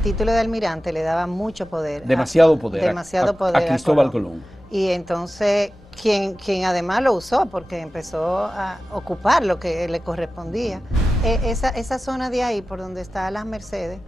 título de almirante le daba mucho poder. Demasiado poder. demasiado a, poder. A Cristóbal Colón. Y entonces, quien, quien además lo usó, porque empezó a ocupar lo que le correspondía. E, esa, esa zona de ahí, por donde está las Mercedes,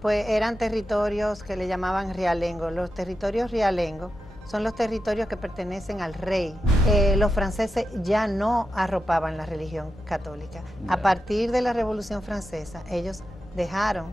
pues eran territorios que le llamaban realengos. Los territorios realengos son los territorios que pertenecen al rey. Eh, los franceses ya no arropaban la religión católica. A partir de la Revolución Francesa, ellos dejaron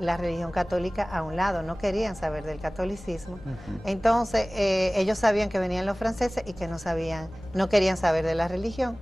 la religión católica a un lado, no querían saber del catolicismo. Entonces, eh, ellos sabían que venían los franceses y que no sabían, no querían saber de la religión.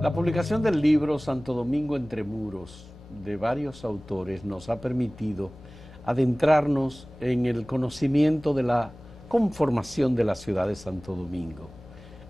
La publicación del libro Santo Domingo entre muros de varios autores nos ha permitido adentrarnos en el conocimiento de la conformación de la ciudad de Santo Domingo.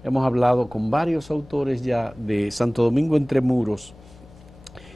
Hemos hablado con varios autores ya de Santo Domingo entre muros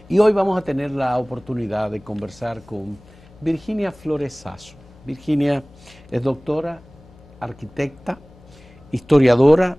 y hoy vamos a tener la oportunidad de conversar con Virginia Flores Virginia es doctora, arquitecta, historiadora,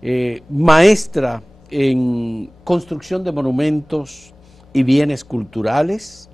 eh, maestra en construcción de monumentos y bienes culturales,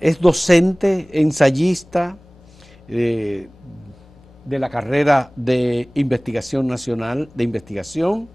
es docente, ensayista eh, de la carrera de investigación nacional, de investigación,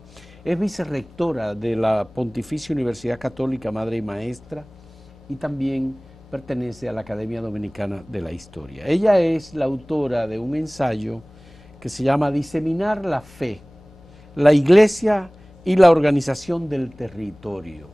es vicerrectora de la Pontificia Universidad Católica Madre y Maestra y también pertenece a la Academia Dominicana de la Historia. Ella es la autora de un ensayo que se llama Diseminar la Fe, la Iglesia y la organización del territorio.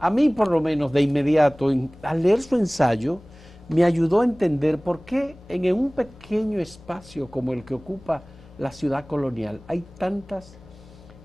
A mí, por lo menos, de inmediato, al leer su ensayo, me ayudó a entender por qué en un pequeño espacio como el que ocupa la ciudad colonial hay tantas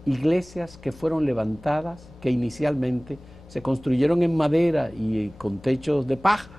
iglesias que fueron levantadas, que inicialmente se construyeron en madera y con techos de paja,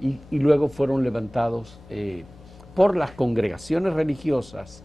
y, luego fueron levantados eh, por las congregaciones religiosas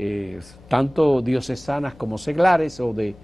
eh, tanto diocesanas como seglares o de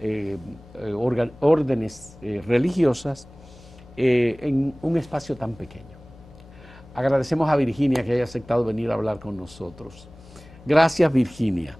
eh, eh, órdenes religiosas en un espacio tan pequeño. Agradecemos a Virginia que haya aceptado venir a hablar con nosotros. Gracias Virginia.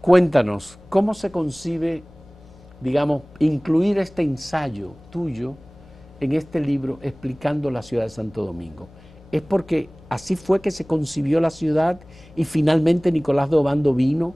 Cuéntanos, ¿cómo se concibe, digamos, incluir este ensayo tuyo en este libro explicando la ciudad de Santo Domingo? es porque así fue que se concibió la ciudad y finalmente Nicolás de Obando vino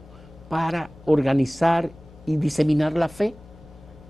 para organizar y diseminar la fe,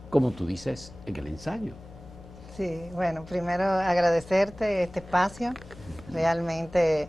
como tú dices en el ensayo. Sí, bueno, primero agradecerte este espacio, realmente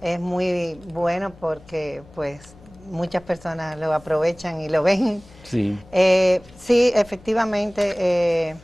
es muy bueno porque pues muchas personas lo aprovechan y lo ven. Sí, eh, sí efectivamente, eh,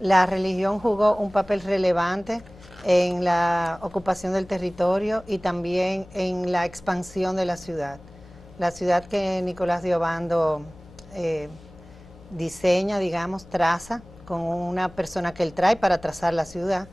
la religión jugó un papel relevante en la ocupación del territorio y también en la expansión de la ciudad. La ciudad que Nicolás de Obando eh, diseña, digamos, traza con una persona que él trae para trazar la ciudad.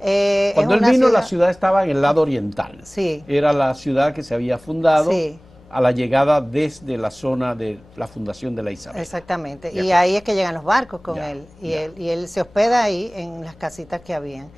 Eh, Cuando él vino, la ciudad estaba en el lado oriental. Sí. Era la ciudad que se había fundado. Sí a la llegada desde la zona de la fundación de la Isabel. Exactamente, y ahí es que llegan los barcos con él, y él, y él se hospeda ahí en las casitas que habían.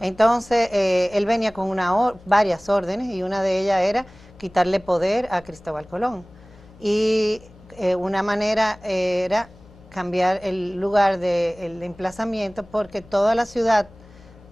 Entonces, eh, él venía con una varias órdenes, y una de ellas era quitarle poder a Cristóbal Colón. Y eh, una manera era cambiar el lugar del de, emplazamiento, porque toda la ciudad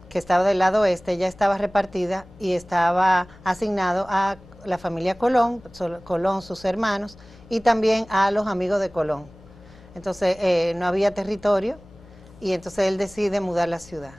que estaba del lado oeste ya estaba repartida y estaba asignado a la familia Colón, Colón, sus hermanos, y también a los amigos de Colón. Entonces eh, no había territorio y entonces él decide mudar la ciudad.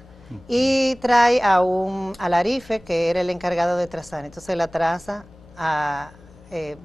Y trae a un Alarife, que era el encargado de trazar. Entonces la traza a, eh,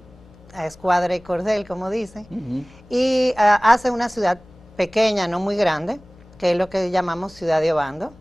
escuadra y cordel, como dicen, y ah, hace una ciudad pequeña, no muy grande, que es lo que llamamos ciudad de Obando.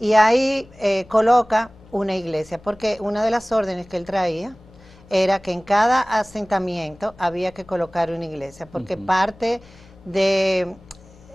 Y ahí eh, coloca una iglesia, porque una de las órdenes que él traía era que en cada asentamiento había que colocar una iglesia, porque parte de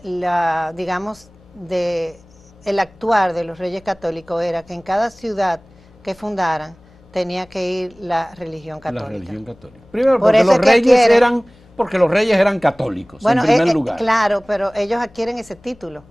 la, digamos, de el actuar de los reyes católicos era que en cada ciudad que fundaran tenía que ir la religión católica. La religión católica. Primero, porque los reyes eran porque los reyes eran católicos, en primer eh, eh, lugar. Claro, pero ellos adquieren ese título.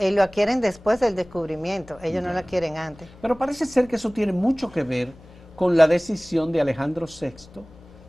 y lo adquieren después del descubrimiento. Ellos no lo adquieren antes. Pero parece ser que eso tiene mucho que ver con la decisión de Alejandro VI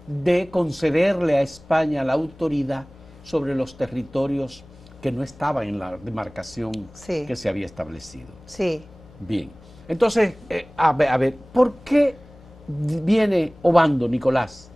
de concederle a España la autoridad sobre los territorios que no estaba en la demarcación que se había establecido. Sí. Bien. Entonces, eh, a, ver, a ver, ¿por qué viene Obando, Nicolás?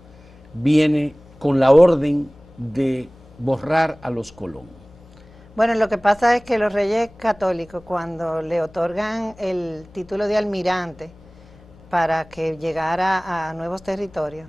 Viene con la orden de borrar a los Colón. Bueno, lo que pasa es que los reyes católicos, cuando le otorgan el título de almirante para que llegara a nuevos territorios,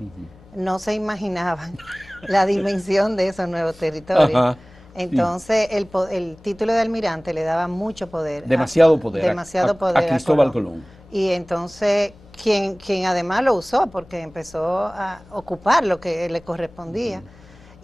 no se imaginaban la dimensión de esos nuevos territorios. Entonces, el, el, título de almirante le daba mucho poder. Demasiado poder. Demasiado poder. A Cristóbal Colón. Y entonces, quien, quien además lo usó, porque empezó a ocupar lo que le correspondía.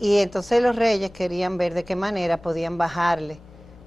Y entonces los reyes querían ver de qué manera podían bajarle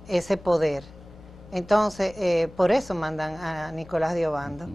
ese poder. Entonces, eh, por eso mandan a Nicolás de Obando.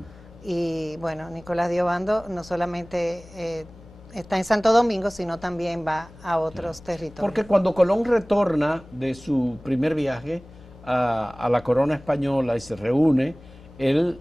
Y bueno, Nicolás de Obando no solamente eh, está en Santo Domingo, sino también va a otros territorios. Porque cuando Colón retorna de su primer viaje a, la corona española y se reúne, él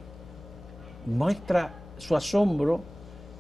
muestra su asombro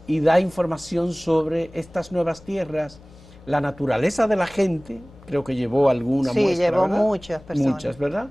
y da información sobre estas nuevas tierras, la naturaleza de la gente, creo que llevó alguna sí, llevó muchas personas. Muchas, ¿verdad?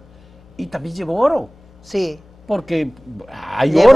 Y también llevó oro. Sí. Porque hay llevó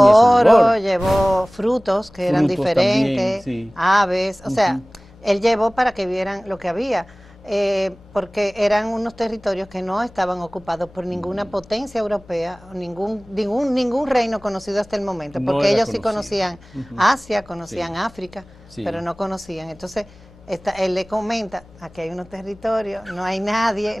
oro, llevó frutos que eran diferentes, aves, o sea, él llevó para que vieran lo que había, eh, porque eran unos territorios que no estaban ocupados por ninguna potencia europea, ningún ningún ningún reino conocido hasta el momento, porque ellos sí conocían Asia, conocían África, pero no conocían. Entonces, él le comenta, aquí hay unos territorios, no hay nadie,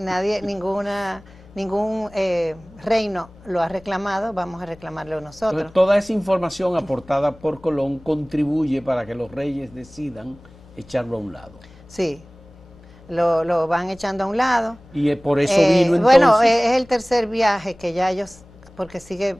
nadie, ninguna ningún eh, reino lo ha reclamado, vamos a reclamarlo nosotros. toda esa información aportada por Colón contribuye para que los reyes decidan echarlo a un lado. Sí, lo, van echando a un lado. Y por eso vino eh, entonces... Bueno, es el tercer viaje que ya ellos, porque sigue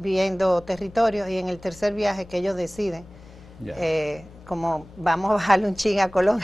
viendo territorio, y en el tercer viaje que ellos deciden, eh, como vamos a bajarle un ching a Colón,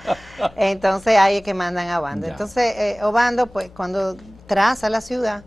entonces ahí es que mandan a Obando. Entonces, Obando, pues cuando traza la ciudad,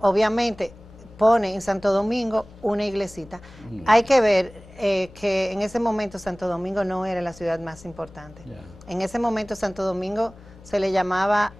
obviamente pone en Santo Domingo una iglesita. Hay que ver eh, que en ese momento Santo Domingo no era la ciudad más importante. En ese momento Santo Domingo se le llamaba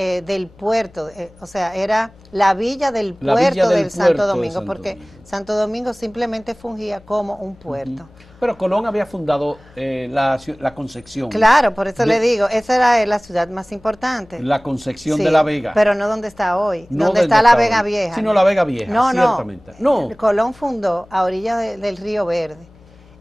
eh, del puerto, eh, o sea, era la villa del puerto del, Santo Domingo, porque Santo Domingo simplemente fungía como un puerto. Pero Colón había fundado eh, la, Concepción. Claro, por eso le digo, esa era la ciudad más importante. La Concepción de la Vega. Pero no donde está hoy, donde está la Vega Vieja. Sino la Vega Vieja, no, ciertamente. No, Colón fundó a orillas del Río Verde.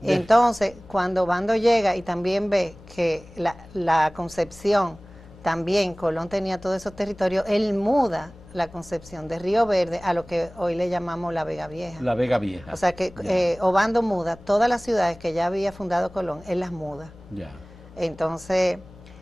Entonces, cuando Bando llega y también ve que la, la Concepción también Colón tenía todos esos territorios, él muda la concepción de Río Verde a lo que hoy le llamamos la Vega Vieja. La Vega Vieja. O sea que eh, Obando muda todas las ciudades que ya había fundado Colón, él las muda. Ya. Entonces,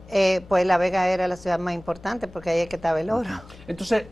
eh, pues la Vega era la ciudad más importante porque ahí es que estaba el oro. Entonces,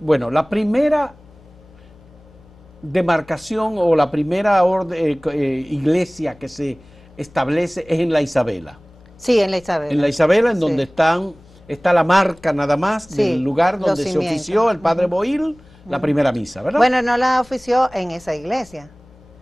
bueno, la primera demarcación o la primera eh, iglesia que se establece es en la Isabela. Sí, en la Isabela. En la Isabela, en donde están está la marca nada más del lugar donde se ofició el padre Boil la primera misa, ¿verdad? Bueno, no la ofició en esa iglesia.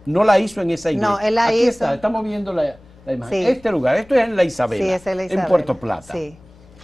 No la hizo en esa iglesia. No, él la Aquí hizo. Está, estamos viendo la, imagen. Este lugar, esto es en la Isabela, sí, es en, la Isabela. en Puerto Plata. Sí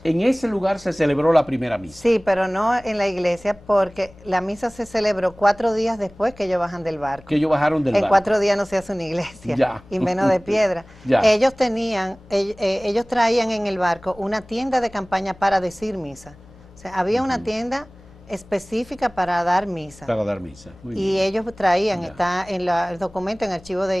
en ese lugar se celebró la primera misa. Sí, pero no en la iglesia porque la misa se celebró cuatro días después que ellos bajan del barco. Que ellos bajaron del en barco. En cuatro días no se hace una iglesia. Ya. Y menos de piedra. ya. Ellos tenían, eh, ellos traían en el barco una tienda de campaña para decir misa. O sea, había una tienda específica para dar misa. Para dar misa. y ellos traían, está en el documento, en el archivo de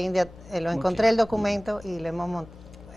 India, eh, lo encontré el documento y lo hemos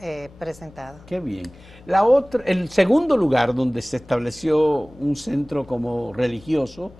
eh, presentado. Qué bien. La otra, el segundo lugar donde se estableció un centro como religioso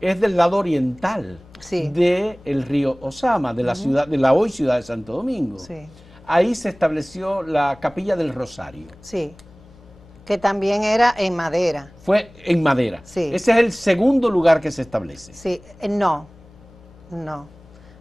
es del lado oriental del río Osama, de la ciudad, de la hoy ciudad de Santo Domingo. Ahí se estableció la capilla del Rosario. Sí. Que también era en madera. Fue en madera. Sí. Ese es el segundo lugar que se establece. Sí, eh, no, no.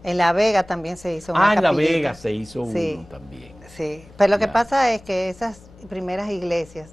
En La Vega también se hizo una Ah, en La Vega se hizo uno también. Sí, pero lo que pasa es que esas primeras iglesias,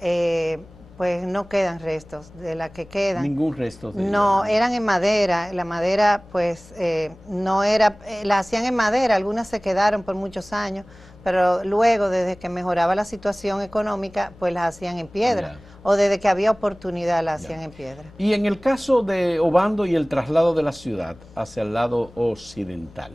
eh, pues no quedan restos de la que quedan. Ningún resto. no, eran en madera. La madera, pues, eh, no era, eh, la hacían en madera. Algunas se quedaron por muchos años, pero luego, desde que mejoraba la situación económica, pues las hacían en piedra o desde que había oportunidad la hacían en piedra. Y en el caso de Obando y el traslado de la ciudad hacia el lado occidental,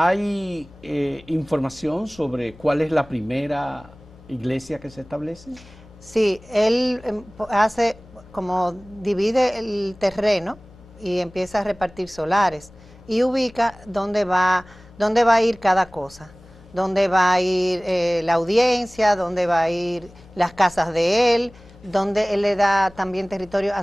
¿hay eh, información sobre cuál es la primera iglesia que se establece? Sí, él em, hace como divide el terreno y empieza a repartir solares y ubica dónde va, dónde va a ir cada cosa, dónde va a ir eh, la audiencia, dónde va a ir las casas de él, donde él le da también territorio a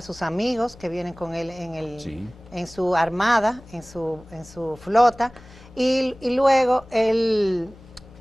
sus amigos que vienen con él en, el, en su armada, en su, en su flota, y, luego él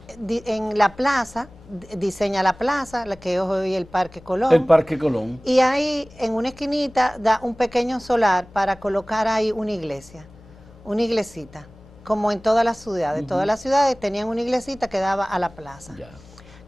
en la plaza, diseña la plaza, la que es hoy el Parque Colón. El Parque Colón. Y ahí en una esquinita da un pequeño solar para colocar ahí una iglesia, una iglesita, como en todas las ciudades. Todas las ciudades tenían una iglesita que daba a la plaza.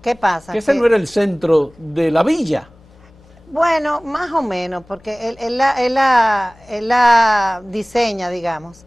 ¿Qué pasa? Que ese no era el centro de la villa. Bueno, más o menos, porque él, la, diseña, digamos,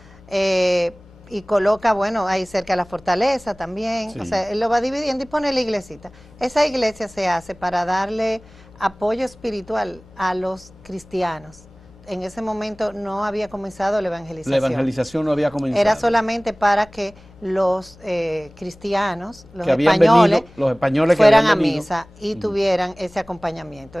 eh, y coloca, bueno, ahí cerca la fortaleza también, o sea, él lo va dividiendo y pone la iglesita. Esa iglesia se hace para darle apoyo espiritual a los cristianos. En ese momento no había comenzado la evangelización. La evangelización no había comenzado. Era solamente para que los eh, cristianos, los españoles, los españoles fueran a misa y tuvieran ese acompañamiento.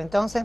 Entonces,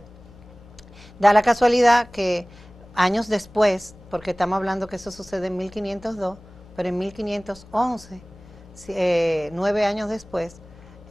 da la casualidad que años después, porque estamos hablando que eso sucede en 1502, pero en 1511, eh, nueve años después,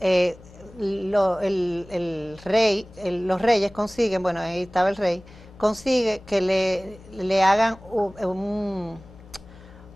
eh, el, rey, los reyes consiguen, bueno, ahí estaba el rey, consigue que le, le hagan un,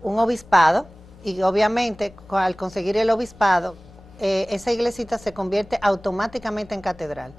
un obispado y obviamente al conseguir el obispado, eh, esa iglesita se convierte automáticamente en catedral.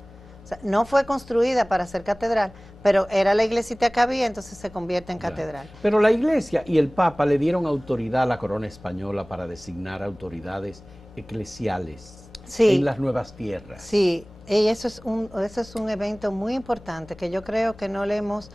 O sea, no fue construida para ser catedral, pero era la iglesita que había, entonces se convierte en catedral. Pero la iglesia y el papa le dieron autoridad a la corona española para designar autoridades eclesiales en las nuevas tierras. Sí, y eso es un, eso es un evento muy importante que yo creo que no, le hemos,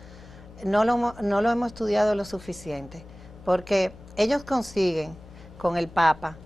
no, lo, no lo hemos estudiado lo suficiente, porque ellos consiguen con el Papa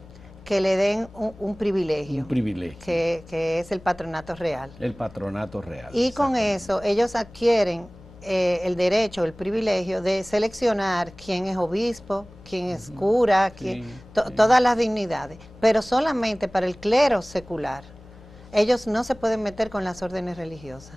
que le den un, privilegio. Un privilegio. Que, es el patronato real. El patronato real. Y con eso ellos adquieren eh, el derecho, el privilegio de seleccionar quién es obispo, quién es cura, quién, todas las dignidades, pero solamente para el clero secular. Ellos no se pueden meter con las órdenes religiosas.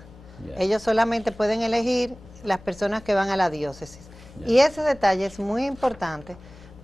Ellos solamente pueden elegir las personas que van a la diócesis. Y ese detalle es muy importante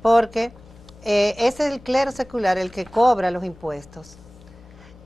porque eh, es el clero secular el que cobra los impuestos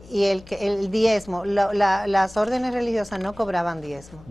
y el, el diezmo. las órdenes religiosas no cobraban diezmo.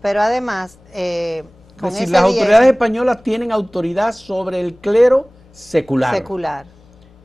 Pero además... Eh, con las autoridades españolas tienen autoridad sobre el clero secular. Secular.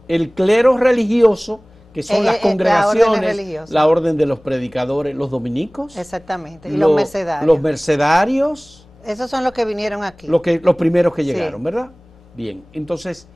El clero religioso, que son las congregaciones, la orden, de los predicadores, los dominicos. Exactamente. Y los, mercedarios. Los mercedarios. Esos son los que vinieron aquí. Los, que, los primeros que llegaron, ¿verdad? Bien, entonces...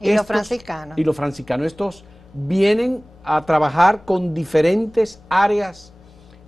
Y los franciscanos. Y los franciscanos, estos vienen a trabajar con diferentes áreas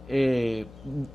eh,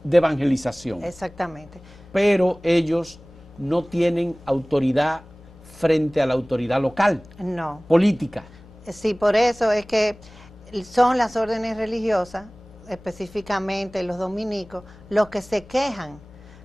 de evangelización. Exactamente. Pero ellos no tienen autoridad frente a la autoridad local. No. Política. Sí, por eso es que son las órdenes religiosas, específicamente los dominicos, los que se quejan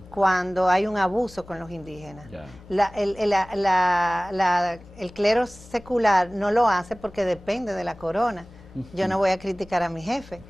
cuando hay un abuso con los indígenas. el, clero secular no lo hace porque depende de la corona. Yo no voy a criticar a mi jefe,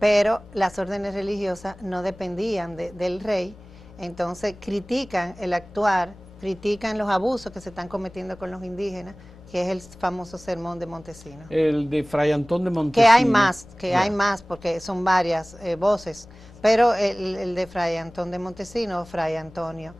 pero las órdenes religiosas no dependían del rey, entonces critican el actuar, critican los abusos que se están cometiendo con los indígenas, que es el famoso sermón de Montesino. El de Fray Antón de Montesino. Que hay más, que hay más, porque son varias eh, voces pero el, de Fray Antón de Montesino, Fray Antonio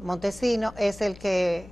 Montesino, es el que,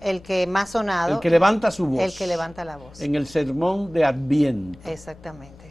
el que más sonado. El que levanta su voz. El que levanta la voz. En el sermón de Adviento. Exactamente.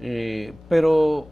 Eh, pero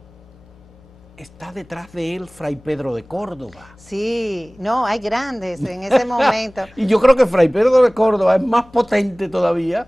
está detrás de él Fray Pedro de Córdoba. Sí, no, hay grandes en ese momento. y yo creo que Fray Pedro de Córdoba es más potente todavía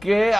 que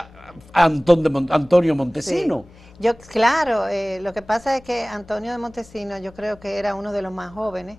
Antón de Antonio Montesino. Yo, claro, eh, lo que pasa es que Antonio de Montesino yo creo que era uno de los más jóvenes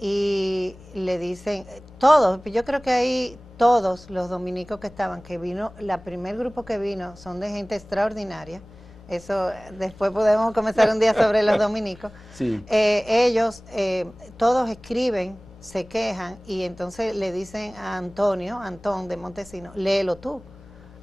y le dicen, todos, yo creo que ahí todos los dominicos que estaban, que vino, la primer grupo que vino son de gente extraordinaria, eso después podemos comenzar un día sobre los dominicos. Sí. Eh, ellos eh, todos escriben, se quejan y entonces le dicen a Antonio, Antón de Montesino, léelo tú.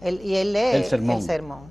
y él lee el sermón.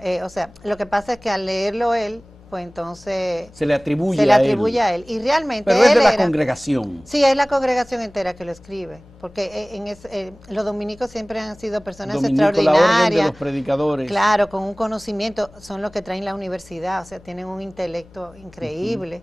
Eh, o sea, lo que pasa es que al leerlo él, pues entonces se le atribuye, se le atribuye a, él. Y realmente Pero es de la congregación. Sí, es la congregación entera que lo escribe, porque eh, eh, los dominicos siempre han sido personas extraordinarias. los predicadores. Claro, con un conocimiento, son los que traen la universidad, o sea, tienen un intelecto increíble.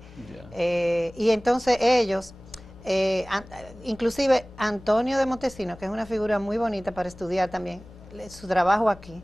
y entonces ellos, inclusive Antonio de Montesino, que es una figura muy bonita para estudiar también, su trabajo aquí,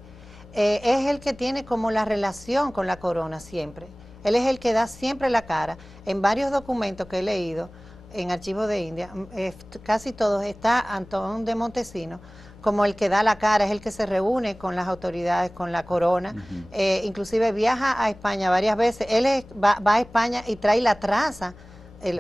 eh, es el que tiene como la relación con la corona siempre. Él es el que da siempre la cara. En varios documentos que he leído en Archivos de India, eh, casi todos está Antón de Montesino como el que da la cara, es el que se reúne con las autoridades, con la corona, eh, inclusive viaja a España varias veces. Él va, a España y trae la traza.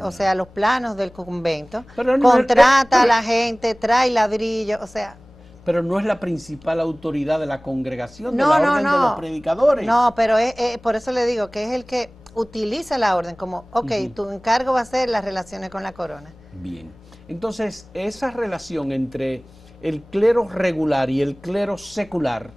o sea, los planos del convento, contrata a la gente, trae ladrillo, o sea, pero no es la principal autoridad de la congregación, de la orden de los predicadores. No, pero es, por eso le digo que es el que utiliza la orden como, ok, tu encargo va a ser las relaciones con la corona. Bien, entonces esa relación entre el clero regular y el clero secular,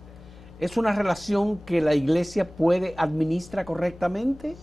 ¿es una relación que la iglesia puede administrar correctamente?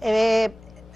Eh,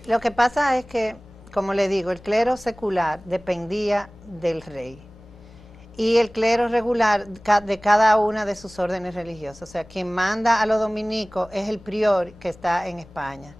lo que pasa es que, como le digo, el clero secular dependía del rey y el clero regular de cada una de sus órdenes religiosas. O sea, quien manda a los dominicos es el prior que está en España.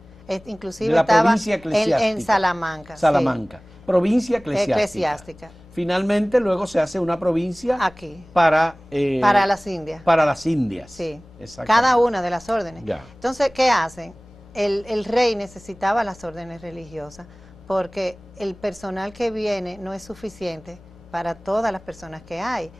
inclusive estaba en, Salamanca. Salamanca, provincia eclesiástica. Finalmente luego se hace una provincia aquí para eh, para las Indias. Para las Indias. Sí. Cada una de las órdenes. Entonces, ¿qué hacen? El, el rey necesitaba las órdenes religiosas porque el personal que viene no es suficiente para todas las personas que hay.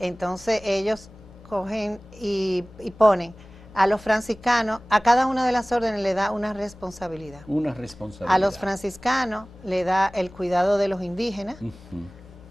Entonces ellos cogen y, ponen a los franciscanos, a cada una de las órdenes le da una responsabilidad. Una responsabilidad. A los franciscanos le da el cuidado de los indígenas.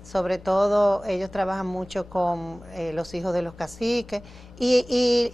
Sobre todo ellos trabajan mucho con eh, los hijos de los caciques y,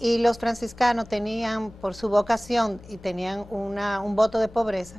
y, los franciscanos tenían por su vocación y tenían una, un voto de pobreza,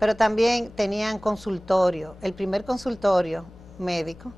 pero también tenían consultorio. El primer consultorio médico,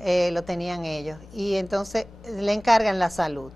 eh, lo tenían ellos. Y entonces le encargan la salud.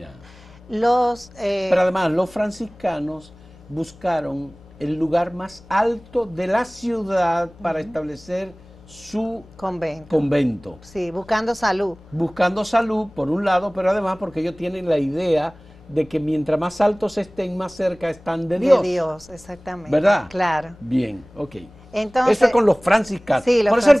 Los, eh, Pero además los franciscanos buscaron el lugar más alto de la ciudad para establecer su convento. convento. Sí, buscando salud. Buscando salud, por un lado, pero además porque ellos tienen la idea de que mientras más altos estén, más cerca están de Dios. De Dios, exactamente. ¿Verdad? Claro. Bien, ok. Eso es con los franciscanos. Por eso el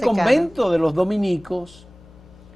convento de los dominicos,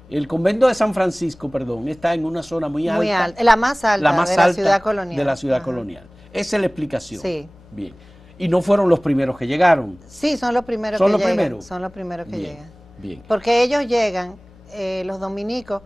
el convento de San Francisco, perdón, está en una zona muy alta. Muy alta, la más alta, de, la ciudad colonial. de la ciudad colonial. Esa es la explicación. Sí. Bien. Y no fueron los primeros que llegaron. Sí, son los primeros ¿Son que los llegan. Primeros? Son los primeros que llegan. Bien. Porque ellos llegan, eh, los dominicos,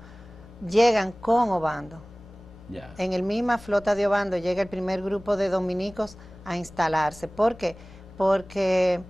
llegan con Obando. En el misma flota de Obando llega el primer grupo de dominicos a instalarse. ¿Por qué? Porque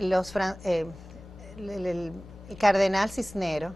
los eh, el, cardenal Cisnero,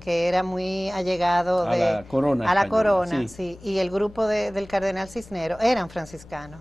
que era muy allegado a la corona, a la corona sí. y el grupo del cardenal Cisnero eran franciscanos.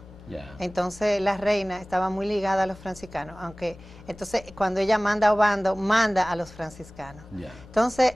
Entonces la reina estaba muy ligada a los franciscanos, aunque entonces cuando ella manda a Obando, manda a los franciscanos. Entonces,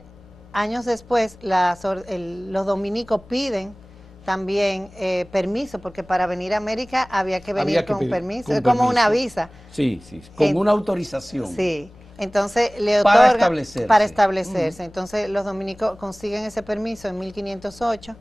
años después, los dominicos piden también eh, permiso, porque para venir a América había que venir con, permiso, es como una visa. Sí, sí, con una autorización. Sí, entonces le otorga para establecerse. Para establecerse. Entonces los dominicos consiguen ese permiso en 1508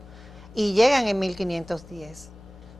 y llegan en 1510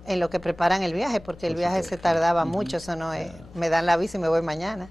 en lo que preparan el viaje, porque el viaje se tardaba mucho, eso no es, me dan la visa y me voy mañana.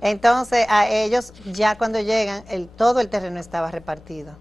Entonces a ellos ya cuando llegan, el, todo el terreno estaba repartido.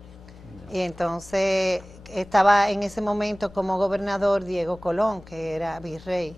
Y entonces estaba en ese momento como gobernador Diego Colón, que era virrey.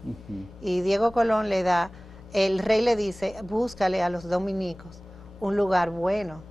Y Diego Colón le da, el rey le dice, búscale a los dominicos un lugar bueno.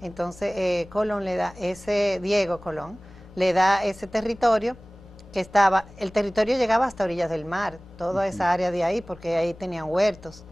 Entonces eh, Colón le da ese, Diego Colón, le da ese territorio que estaba, el territorio llegaba hasta orillas del mar, toda esa área de ahí, porque ahí tenían huertos.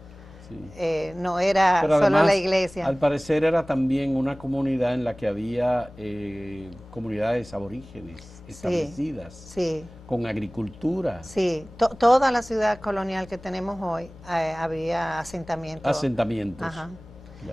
eh, no era solo la iglesia. Al parecer era también una comunidad en la que había eh, comunidades aborígenes establecidas, sí, con agricultura. Sí, toda la ciudad colonial que tenemos hoy eh, había asentamientos. Asentamientos.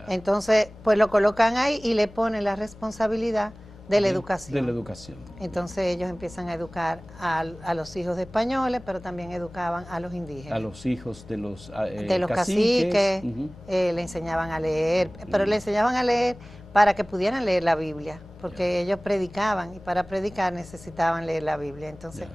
Entonces, pues lo colocan ahí y le ponen la responsabilidad de la educación. De la educación. Entonces ellos empiezan a educar a, los hijos de españoles, pero también educaban a los indígenas. A los hijos de los ah, eh, De los caciques, eh, le enseñaban a leer, pero le enseñaban a leer para que pudieran leer la Biblia, porque ellos predicaban y para predicar necesitaban leer la Biblia. Entonces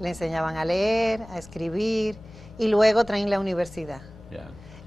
le enseñaban a leer, a escribir y luego traen la universidad.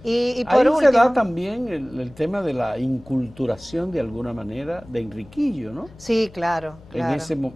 Y, por Ahí se da también el, tema de la inculturación de alguna manera de Enriquillo, ¿no? Sí, claro.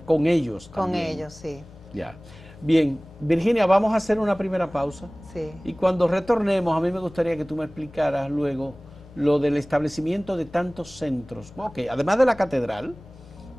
con ellos. Con ellos, sí. Ya. Bien, Virginia, vamos a hacer una primera pausa. Sí. Y cuando retornemos, a mí me gustaría que tú me explicaras luego lo del establecimiento de tantos centros. Ok, además de la catedral,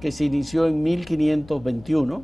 que se inició en 1521,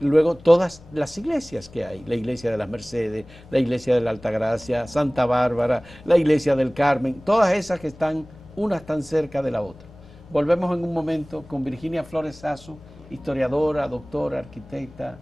luego todas las iglesias que hay, la iglesia de las Mercedes, la iglesia de la Altagracia, Santa Bárbara, la iglesia del Carmen, todas esas que están, unas tan cerca de la otra. Volvemos en un momento con Virginia Flores Sazo, historiadora, doctora, arquitecta,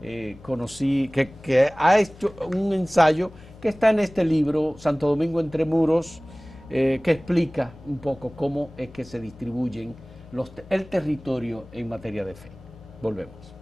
eh, conocí, que, ha hecho un ensayo que está en este libro, Santo Domingo entre Muros, eh, que explica un poco cómo es que se distribuyen los, el territorio en materia de fe. Volvemos.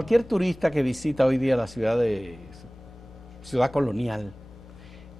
Cualquier turista que visita hoy día la ciudad de ciudad colonial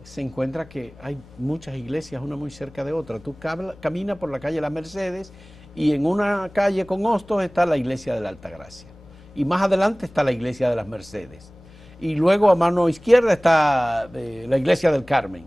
se encuentra que hay muchas iglesias, una muy cerca de otra. Tú caminas por la calle Las Mercedes y en una calle con hostos está la iglesia de la Altagracia. Y más adelante está la iglesia de las Mercedes. Y luego a mano izquierda está eh, la iglesia del Carmen.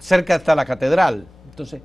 Cerca está la catedral. Entonces,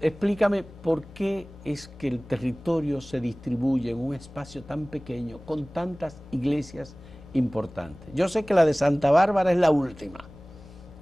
explícame por qué es que el territorio se distribuye en un espacio tan pequeño con tantas iglesias importantes. Yo sé que la de Santa Bárbara es la última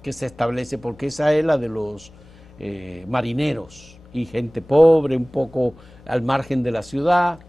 que se establece porque esa es la de los eh, marineros y gente pobre, un poco al margen de la ciudad,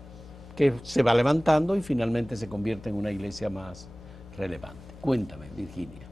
que se va levantando y finalmente se convierte en una iglesia más relevante. Cuéntame, Virginia.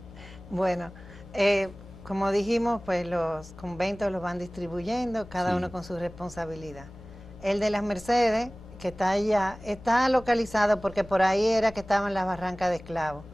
Bueno, eh, como dijimos, pues los conventos los van distribuyendo, cada uno con su responsabilidad. El de las Mercedes, que está allá, está localizado porque por ahí era que estaban las barrancas de esclavos.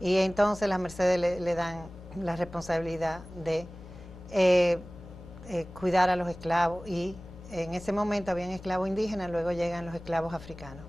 Y entonces las Mercedes le, dan la responsabilidad de eh, eh, cuidar a los esclavos y en ese momento habían esclavos indígenas, luego llegan los esclavos africanos.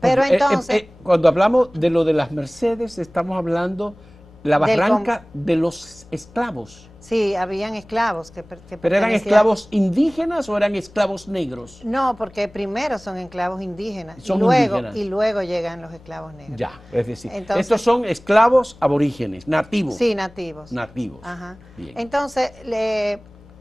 Pero eh, entonces... cuando hablamos de lo de las Mercedes, estamos hablando la barranca de los esclavos. Sí, habían esclavos. Que, ¿Pero eran esclavos indígenas o eran esclavos negros? No, porque primero son esclavos indígenas y, luego, y luego llegan los esclavos negros. Ya, es decir, estos son esclavos aborígenes, nativos. Sí, nativos. Nativos. Ajá. Entonces, e,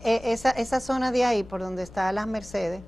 esa, esa zona de ahí, por donde está las Mercedes,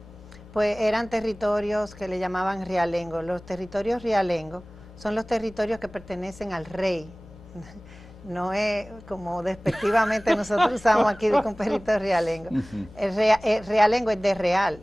pues eran territorios que le llamaban realengo. Los territorios realengo son los territorios que pertenecen al rey no es como despectivamente nosotros usamos aquí de un perrito realengo. El, realengo es de real,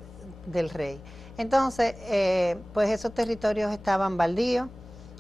del rey. Entonces, eh, pues esos territorios estaban baldíos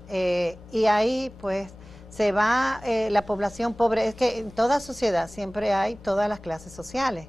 eh, y ahí pues se va eh, la población pobre. Es que en toda sociedad siempre hay todas las clases sociales.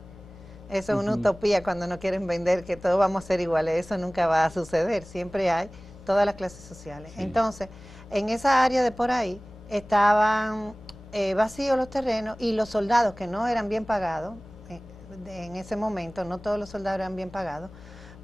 Eso es una utopía cuando no quieren vender que todos vamos a ser iguales. Eso nunca va a suceder. Siempre hay todas las clases sociales. Entonces, en esa área de por ahí, estaban eh, vacíos los terrenos y los soldados que no eran bien pagados, eh, en ese momento no todos los soldados eran bien pagados,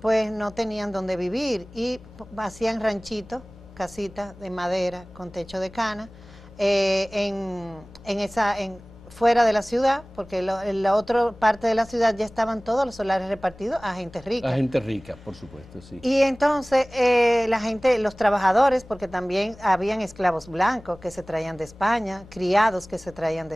pues no tenían donde vivir y hacían ranchitos, casitas de madera con techo de cana, eh, en, en, esa, en, fuera de la ciudad, porque en la otra parte de la ciudad ya estaban todos los solares repartidos a gente rica. A gente rica, por supuesto, sí. Y entonces eh, la gente, los trabajadores, porque también habían esclavos blancos que se traían de España, criados que se traían de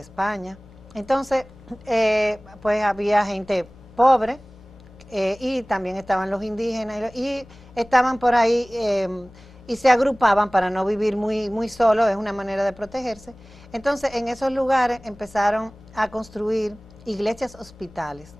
España. Entonces, eh, pues había gente pobre eh, y también estaban los indígenas y, estaban por ahí y se agrupaban para no vivir muy, muy solos, es una manera de protegerse. Entonces, en esos lugares empezaron a construir iglesias hospitales.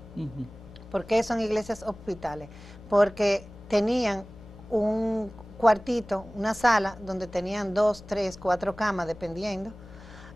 ¿Por qué son iglesias hospitales? Porque tenían un cuartito, una sala donde tenían dos, tres, cuatro camas, dependiendo,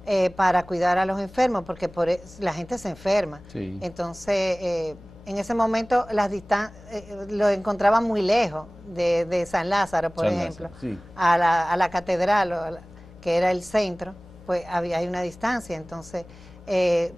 eh, para cuidar a los enfermos, porque por, e, la gente se enferma. Entonces, eh, en ese momento las eh, lo encontraban muy lejos de, San Lázaro, por ejemplo, a, la, a, la, catedral, que era el centro, pues había hay una distancia. Entonces,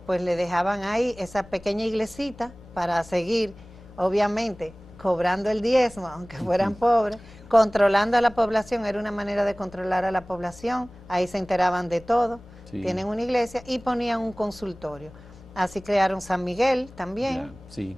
pues le dejaban ahí esa pequeña iglesita para seguir, obviamente, cobrando el diezmo, aunque fueran pobres, controlando a la población, era una manera de controlar a la población, ahí se enteraban de todo, tienen una iglesia y ponían un consultorio. Así crearon San Miguel también,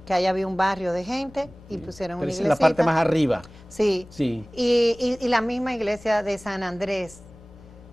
que ahí había un barrio de gente y pusieron una iglesia. la parte más arriba. Sí. sí. Y, la misma iglesia de San Andrés,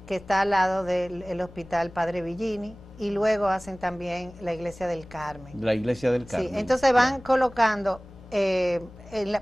que está al lado del hospital Padre Villini, y luego hacen también la iglesia del Carmen. La iglesia del Carmen. Sí, entonces van colocando eh,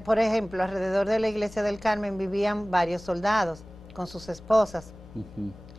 por ejemplo, alrededor de la iglesia del Carmen vivían varios soldados con sus esposas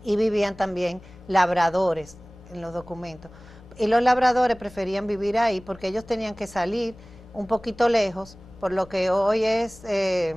y vivían también labradores en los documentos. Y los labradores preferían vivir ahí porque ellos tenían que salir un poquito lejos, por lo que hoy es, eh,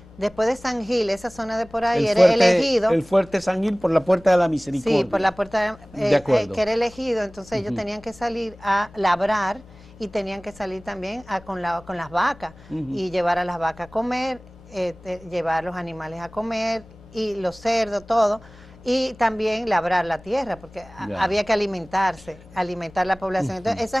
después de San Gil, esa zona de por ahí, era elegido. El fuerte San Gil por la puerta de la misericordia. Sí, por la puerta, de eh, eh, que era elegido, entonces ellos tenían que salir a labrar y tenían que salir también con, la, con las vacas y llevar a las vacas a comer, eh, llevar los animales a comer y los cerdos, todo. Y también labrar la tierra, porque había que alimentarse, alimentar la población. Entonces, esa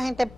gente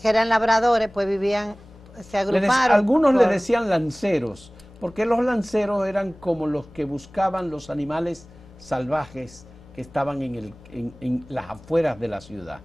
que eran labradores, pues vivían, se agruparon. algunos le decían lanceros, porque los lanceros eran como los que buscaban los animales salvajes que estaban en, el, en las afueras de la ciudad.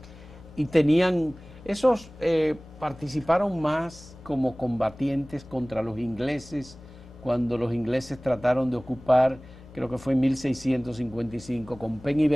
Y tenían esos eh, participaron más como combatientes contra los ingleses cuando los ingleses trataron de ocupar, creo que fue en 1655, con Penny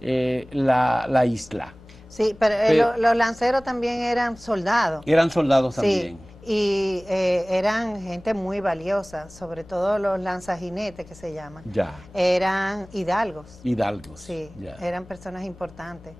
eh, la, isla. Sí, pero, eh, los lanceros también eran soldados. Eran soldados también. Y eran gente muy valiosa, sobre todo los lanzajinetes que se llaman. Ya. Eran hidalgos. Hidalgos. Sí, eran personas importantes.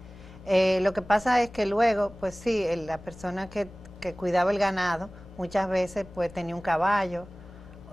Eh, lo que pasa es que luego, pues sí, la persona que, cuidaba el ganado muchas veces pues tenía un caballo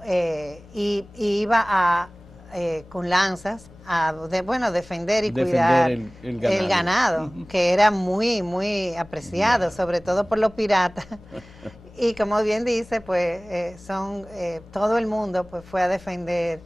eh, y, iba a, eh, con lanzas a, de, bueno, defender y cuidar el, ganado, que era muy, muy apreciado, sobre todo por los piratas. y como bien dice, pues son todo el mundo pues fue a defender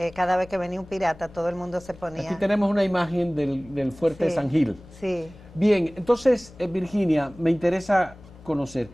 eh, cada vez que venía un pirata, todo el mundo se ponía. Aquí tenemos una imagen del, fuerte de San Gil. Sí. Bien, entonces, eh, Virginia, me interesa conocer,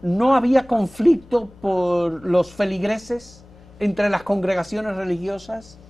¿no había conflicto por los feligreses entre las congregaciones religiosas?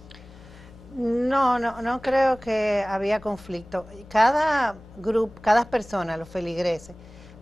No, no, no creo que había conflicto. Cada grupo, cada persona, los feligreses,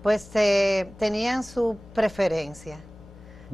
pues eh, tenían su preferencia.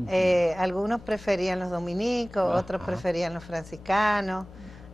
Eh, algunos preferían los dominicos, otros preferían los franciscanos,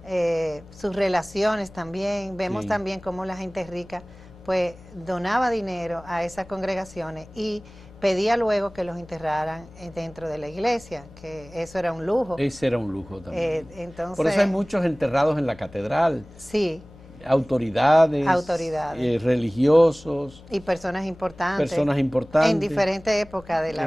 eh, sus relaciones también. Vemos también cómo la gente rica pues donaba dinero a esas congregaciones y pedía luego que los enterraran dentro de la iglesia, que eso era un lujo. Ese era un lujo también. Eh, Por eso hay muchos enterrados en la catedral. Sí, autoridades, autoridades. Eh, religiosos y personas importantes, personas importantes en diferentes épocas de la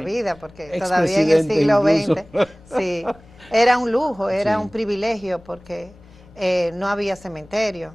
vida, porque todavía en el siglo XX, sí, era un lujo, era un privilegio, porque eh, no había cementerio.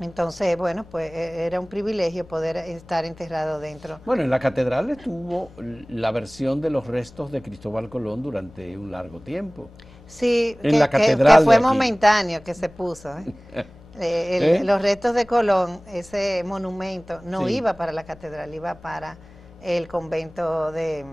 Entonces, bueno, pues e, era un privilegio poder estar enterrado dentro. Bueno, en la catedral estuvo la versión de los restos de Cristóbal Colón durante un largo tiempo. Sí, en que, la catedral que, fue momentáneo que se puso. ¿eh? Eh, ¿Eh? Los restos de Colón, ese monumento, no iba para la catedral, iba para el convento de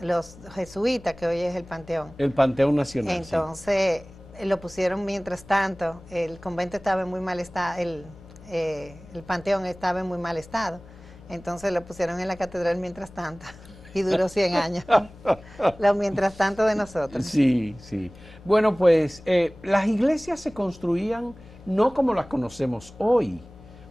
los jesuitas, que hoy es el Panteón. El Panteón Nacional. Entonces lo pusieron mientras tanto, el convento estaba en muy mal estado, el, eh, el Panteón estaba en muy mal estado, entonces lo pusieron en la catedral mientras tanto y duró 100 años. lo mientras tanto de nosotros. Sí, sí. Bueno, pues las iglesias se construían no como las conocemos hoy.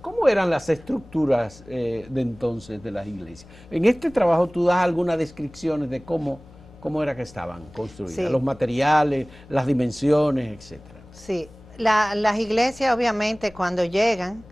¿Cómo eran las estructuras eh, de entonces de las iglesias? En este trabajo tú das algunas descripciones de cómo, cómo era que estaban construidas, los materiales, las dimensiones, etcétera. Sí, las iglesias obviamente cuando llegan,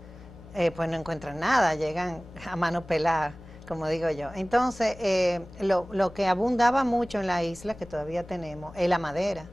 eh, pues no encuentran nada, llegan a mano pelada. como digo yo. Entonces, eh, lo, que abundaba mucho en la isla, que todavía tenemos, es la madera.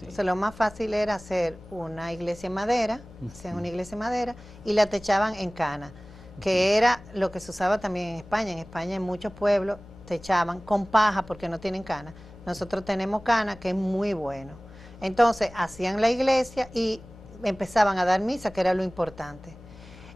Entonces, lo más fácil era hacer una iglesia en madera, hacían una iglesia en madera y la techaban en cana, que era lo que se usaba también en España. En España, en muchos pueblos, techaban con paja porque no tienen cana. Nosotros tenemos cana, que es muy bueno. Entonces, hacían la iglesia y empezaban a dar misa, que era lo importante.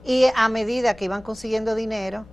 Y a medida que iban consiguiendo dinero,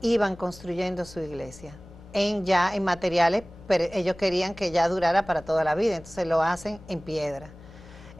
iban construyendo su iglesia en ya en materiales, pero ellos querían que ya durara para toda la vida, entonces lo hacen en piedra.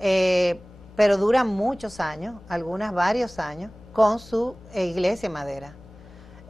Eh, pero duran muchos años, algunas varios años, con su iglesia en madera.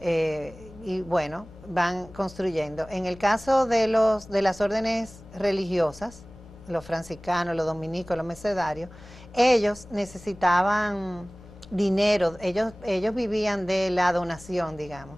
Eh, y bueno, van construyendo. En el caso de los de las órdenes religiosas, los franciscanos, los dominicos, los mercedarios, ellos necesitaban dinero, ellos, ellos vivían de la donación, digamos,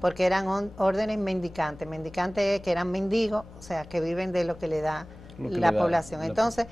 porque eran órdenes mendicantes, mendicantes que eran mendigos, o sea, que viven de lo que le da la población. Entonces,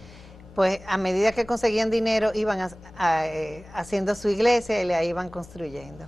pues a medida que conseguían dinero, iban eh, haciendo su iglesia y la iban construyendo.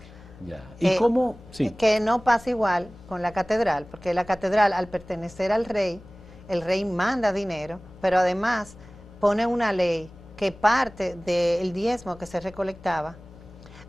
¿Y eh, cómo? Sí. Que no pasa igual con la catedral, porque la catedral, al pertenecer al rey, el rey manda dinero, pero además pone una ley que parte del diezmo que se recolectaba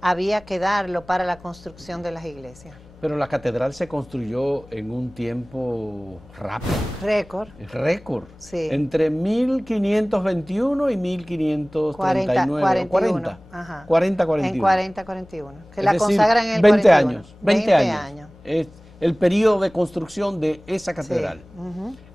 había que darlo para la construcción de las iglesias. Pero la catedral se construyó en un tiempo rápido. Récord. Récord. Sí. Entre 1521 y 1539. 40. 40. Ajá. 40, 41. En 40, 41. Que la consagran en el 20 años. 20, años. Es el periodo de construcción de esa catedral.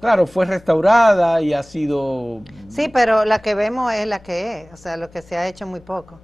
Claro, fue restaurada y ha sido... Sí, pero la que vemos es la que es, o sea, lo que se ha hecho muy poco.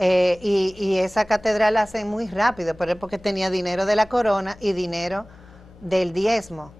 Eh, y, esa catedral la hacen muy rápido, pero es porque tenía dinero de la corona y dinero del diezmo.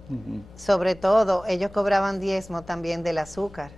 Sobre todo, ellos cobraban diezmo también del azúcar.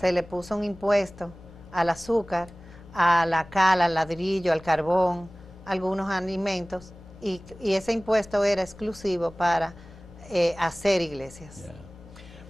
Se le puso un impuesto al azúcar, a la cal, al ladrillo, al carbón, algunos alimentos y, ese impuesto era exclusivo para eh, hacer iglesias.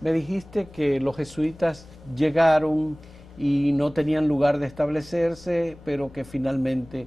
Me dijiste que los jesuitas llegaron y no tenían lugar de establecerse, pero que finalmente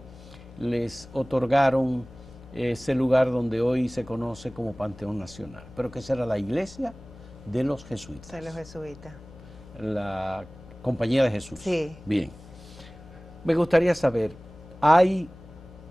les otorgaron ese lugar donde hoy se conoce como Panteón Nacional, pero que esa era la iglesia de los jesuitas. De los jesuitas. La Compañía de Jesús. Sí. Bien. Me gustaría saber, ¿hay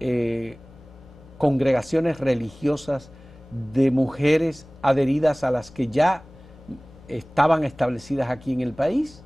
eh, congregaciones religiosas de mujeres adheridas a las que ya estaban establecidas aquí en el país,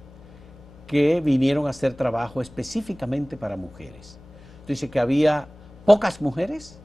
que vinieron a hacer trabajo específicamente para mujeres. Dice que había pocas mujeres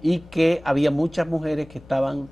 y que había muchas mujeres que estaban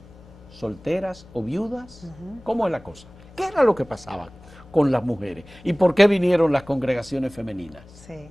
solteras o viudas. ¿Cómo es la cosa? ¿Qué era lo que pasaba con las mujeres? ¿Y por qué vinieron las congregaciones femeninas? Sí.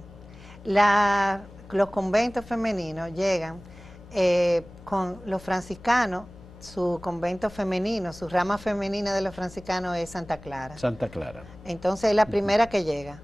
La, los conventos femeninos llegan eh, con los franciscanos, su convento femenino, su rama femenina de los franciscanos es Santa Clara. Santa Clara. Entonces es la primera que llega.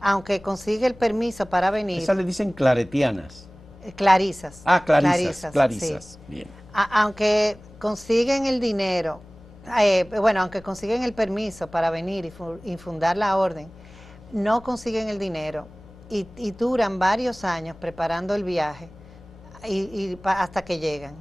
Aunque consigue el permiso para venir. Esas le dicen claretianas. Eh, clarisas. Ah, clarisas. Clarisas. Bien. aunque consiguen el dinero, eh, bueno, aunque consiguen el permiso para venir y, fundar la orden, no consiguen el dinero y, y duran varios años preparando el viaje y, hasta que llegan.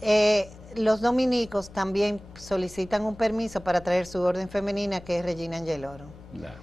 Eh, los dominicos también solicitan un permiso para traer su orden femenina, que es Regina Angeloro.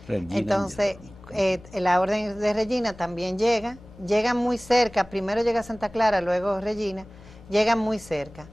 Entonces, eh, la orden de Regina también llega, llegan muy cerca, primero llega Santa Clara, luego Regina, llegan muy cerca.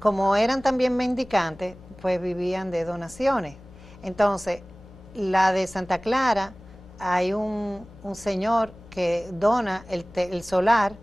Como eran también mendicantes, pues vivían de donaciones. Entonces, la de Santa Clara, hay un, señor que dona el, el solar,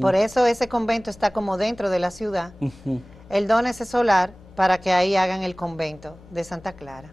por eso ese convento está como dentro de la ciudad. Él dona ese solar para que ahí hagan el convento de Santa Clara.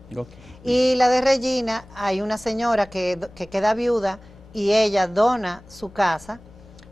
Y la de Regina, hay una señora que, queda viuda y ella dona su casa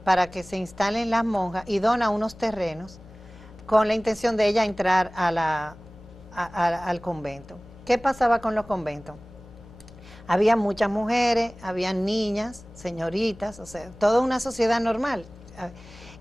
para que se instalen las monjas y dona unos terrenos con la intención de ella entrar a la, al convento. ¿Qué pasaba con los conventos? Había muchas mujeres, había niñas, señoritas, o sea, toda una sociedad normal,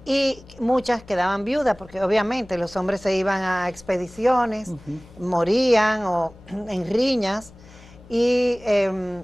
y muchas quedaban viudas porque obviamente los hombres se iban a expediciones, morían o en riñas. Y eh,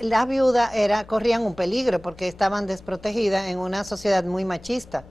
las viudas era, corrían un peligro porque estaban desprotegidas en una sociedad muy machista.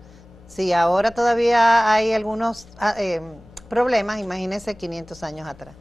Sí, ahora todavía hay algunos ah, eh, problemas, imagínense 500 años atrás.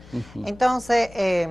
Entonces, eh,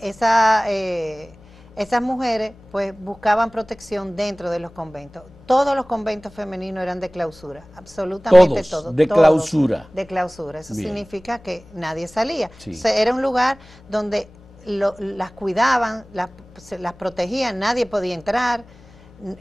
esa, eh, esas mujeres pues buscaban protección dentro de los conventos. Todos los conventos femeninos eran de clausura, absolutamente todos. de clausura. De clausura, eso significa que nadie salía. era un lugar donde las cuidaban, las, las protegían, nadie podía entrar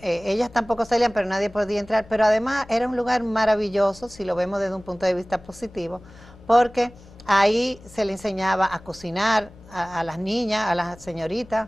eh, ellas tampoco salían, pero nadie podía entrar. Pero además era un lugar maravilloso, si lo vemos desde un punto de vista positivo, porque ahí se le enseñaba a cocinar a, las niñas, a las señoritas,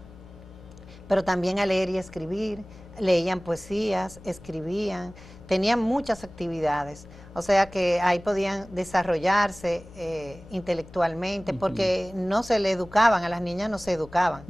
pero también a leer y escribir. Leían poesías, escribían, tenían muchas actividades. O sea que ahí podían desarrollarse eh, intelectualmente, porque no se le educaban, a las niñas no se educaban.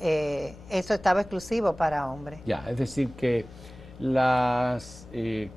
Eh, eso estaba exclusivo para hombres. Ya, es decir que las eh,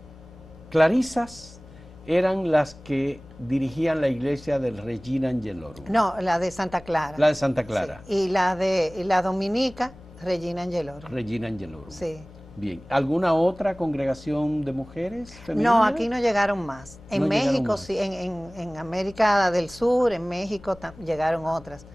clarisas eran las que dirigían la iglesia del Regina Angelorum. No, la de Santa Clara. La de Santa Clara. Y la de la dominica, Regina Angelorum. Regina Angelorum. Sí. Bien. ¿Alguna otra congregación de mujeres femeninas? No, aquí no llegaron más. En México, sí, en, en, América del Sur, en México llegaron otras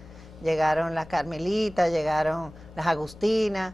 llegaron las Carmelitas, llegaron las Agustinas,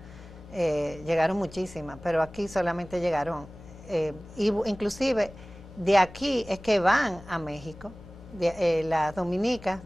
eh, llegaron muchísimas, pero aquí solamente llegaron, eh, inclusive de aquí es que van a México, eh, las dominicas,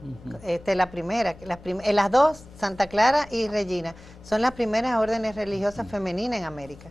esta es la primera, las, las dos, Santa Clara y Regina, son las primeras órdenes religiosas femeninas en América.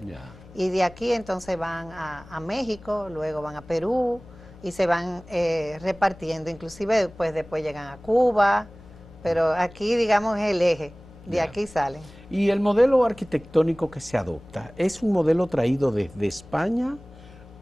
Y de aquí entonces van a, México, luego van a Perú y se van repartiendo, inclusive pues después llegan a Cuba, pero aquí, digamos, es el eje. De aquí salen. ¿Y el modelo arquitectónico que se adopta es un modelo traído desde España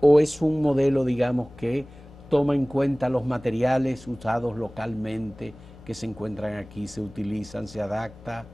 o es un modelo, digamos, que toma en cuenta los materiales usados localmente que se encuentran aquí, se utilizan, se adapta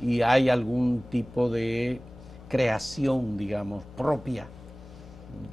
y hay algún tipo de creación, digamos, propia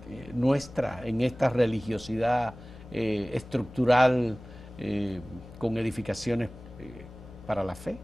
eh, nuestra en esta religiosidad eh, estructural eh, con edificaciones para la fe?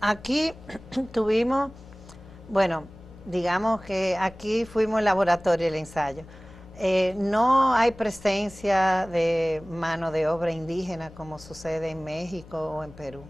Aquí tuvimos, bueno, digamos que aquí fuimos el laboratorio del ensayo. Eh, no hay presencia de mano de obra indígena como sucede en México o en Perú.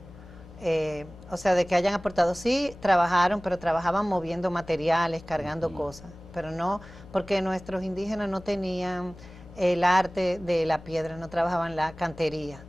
Eh, o sea, de que hayan aportado, sí, trabajaron, pero trabajaban moviendo materiales, cargando cosas, pero no, porque nuestros indígenas no tenían el arte de la piedra, no trabajaban la cantería.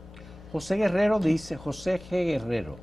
José Guerrero dice, José G. Guerrero,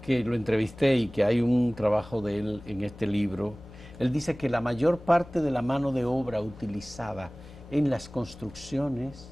que lo entrevisté y que hay un trabajo de él en este libro, él dice que la mayor parte de la mano de obra utilizada en las construcciones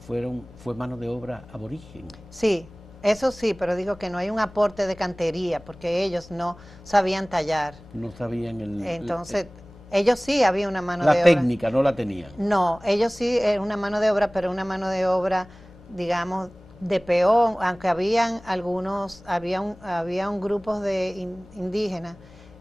fueron, fue mano de obra aborigen. Sí, eso sí, pero digo que no hay un aporte de cantería porque ellos no sabían tallar. No sabían el... Entonces... ellos sí había una mano de obra. La técnica no la tenían. No, ellos sí era una mano de obra, pero una mano de obra, digamos, de peón, aunque habían algunos, había un, había un grupo de indígenas,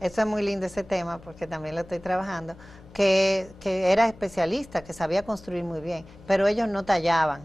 eso es muy lindo ese tema porque también lo estoy trabajando, que, que era especialista, que sabía construir muy bien, pero ellos no tallaban,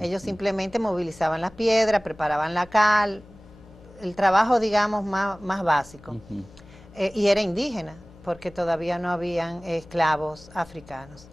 ellos simplemente movilizaban las piedras, preparaban la cal, el trabajo digamos más, más básico, eh, y era indígena, porque todavía no habían esclavos africanos.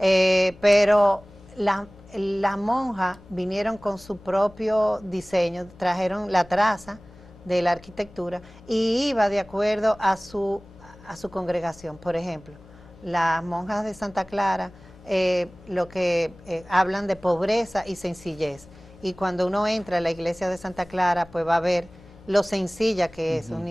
Eh, pero la, las monjas vinieron con su propio diseño, trajeron la traza de la arquitectura y iba de acuerdo a su, a su congregación. Por ejemplo, las monjas de Santa Clara eh, lo que eh, hablan de pobreza y sencillez. Y cuando uno entra a la iglesia de Santa Clara, pues va a ver lo sencilla que es, una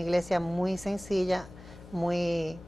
iglesia muy sencilla, muy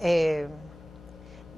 eh,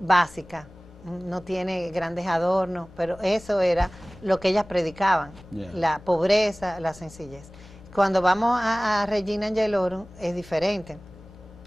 básica no tiene grandes adornos, pero eso era lo que ellas predicaban, la pobreza, la sencillez. Cuando vamos a, Regina Angelorum es diferente.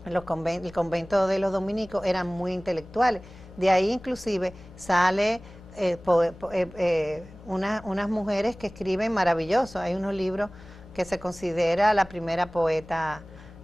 Los el convento de los dominicos eran muy intelectuales. De ahí inclusive sale eh, eh, eh, unas mujeres que escriben maravilloso. Hay unos libros que se considera la primera poeta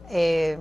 en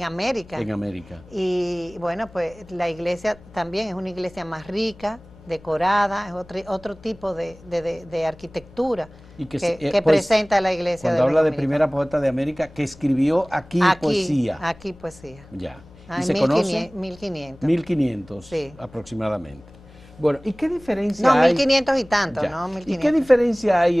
América. En América. Y bueno, pues la iglesia también es una iglesia más rica, decorada, es otro, otro tipo de, de, arquitectura y que, que, pues, presenta la iglesia. Cuando habla de primera poeta de América, que escribió aquí, poesía. Aquí poesía. Ya. ¿Y se 1500. 1500 aproximadamente. Bueno, ¿y qué diferencia hay? No, 1500 y tanto, ¿no? ¿Y qué diferencia hay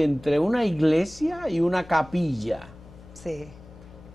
entre una iglesia y una capilla? Sí.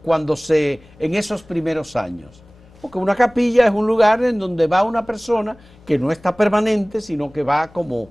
Cuando se, en esos primeros años. Porque una capilla es un lugar en donde va una persona que no está permanente, sino que va como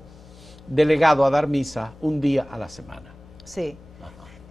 delegado a dar misa un día a la semana. Sí.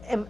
Em,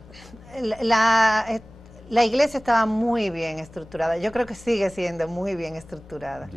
la, la, iglesia estaba muy bien estructurada. Yo creo que sigue siendo muy bien estructurada.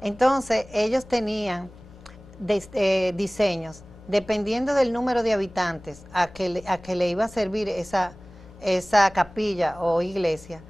Entonces, ellos tenían de, diseños, dependiendo del número de habitantes a que le, a que le iba a servir esa, esa capilla o iglesia,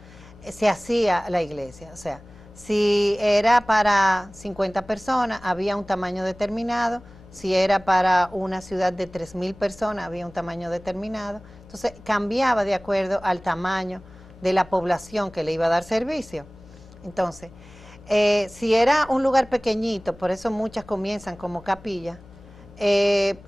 se hacía la iglesia. O sea, si era para 50 personas, había un tamaño determinado. Si era para una ciudad de 3.000 personas, había un tamaño determinado. Entonces, cambiaba de acuerdo al tamaño de la población que le iba a dar servicio. Entonces, eh, si era un lugar pequeñito, por eso muchas comienzan como capilla, eh,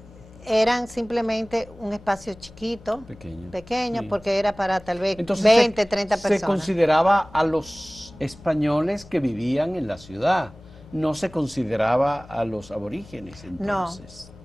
eran simplemente un espacio chiquito, pequeño, porque era para tal vez 20, 30 personas. Se consideraba a los españoles que vivían en la ciudad, no se consideraba a los aborígenes entonces. No.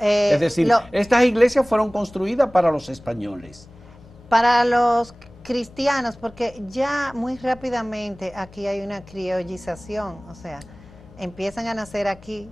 Eh, es decir, estas iglesias fueron construidas para los españoles. Para los cristianos, porque ya muy rápidamente aquí hay una criollización, o sea, empiezan a nacer aquí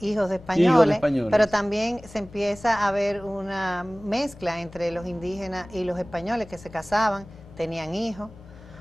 hijos de españoles, pero también se empieza a ver una mezcla entre los indígenas y los españoles que se casaban, tenían hijos,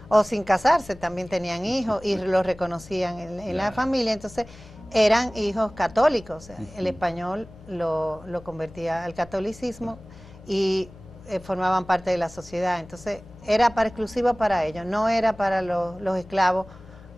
o sin casarse también tenían hijos y los reconocían en, la familia, entonces eran hijos católicos, el español lo, lo convertía al catolicismo y eh, formaban parte de la sociedad. Entonces, era para exclusivo para ellos, no era para los, los esclavos,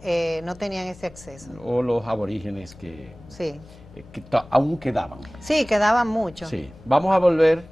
eh, no tenían ese acceso. O los aborígenes que, sí. Eh, que aún quedaban. Sí, quedaban mucho. Sí, vamos a volver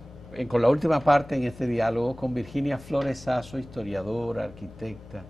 con la última parte en este diálogo con Virginia Flores Sazo, historiadora, arquitecta,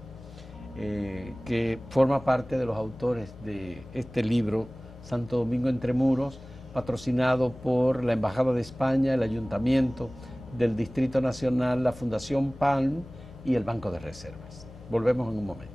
que forma parte de los autores de este libro, Santo Domingo entre Muros, patrocinado por la Embajada de España, el Ayuntamiento, del Distrito Nacional, la Fundación PALM y el Banco de Reservas. Volvemos en un momento.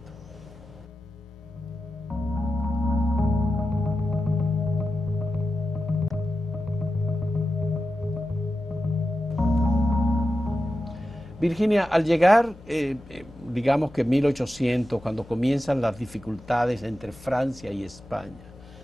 Virginia, al llegar, eh, eh, digamos que 1800, cuando comienzan las dificultades entre Francia y España,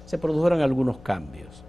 se produjeron algunos cambios.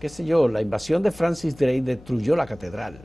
Qué sé yo, la invasión de Francis Drake destruyó la catedral,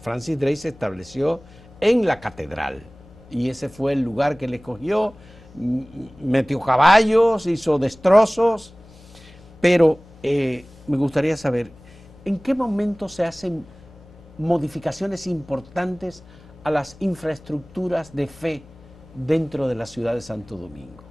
Francis Drake se estableció en la catedral y ese fue el lugar que le escogió, metió caballos, hizo destrozos, pero eh, me gustaría saber, ¿en qué momento se hacen modificaciones importantes a las infraestructuras de fe dentro de la ciudad de Santo Domingo?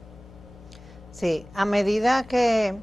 Sí, a medida que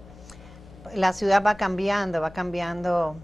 la ciudad va cambiando, va cambiando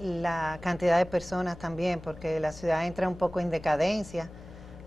la cantidad de personas también, porque la ciudad entra un poco en decadencia.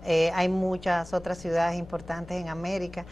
Eh, hay muchas otras ciudades importantes en América.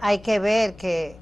Hay que ver que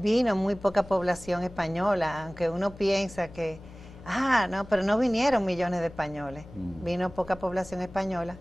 vino muy poca población española, aunque uno piensa que, ah, no, pero no vinieron millones de españoles, mm. vino poca población española.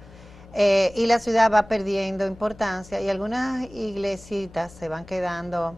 Eh, y la ciudad va perdiendo importancia y algunas iglesitas se van quedando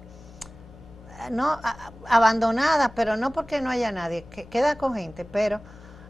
no abandonadas, pero no porque no haya nadie, que queda con gente, pero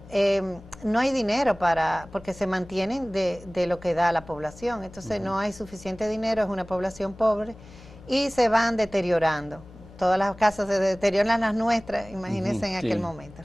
em, no hay dinero para, porque se mantienen de, de, lo que da la población, entonces no hay suficiente dinero, es una población pobre y se van deteriorando. Todas las casas se deterioran las nuestras, imagínense en aquel momento.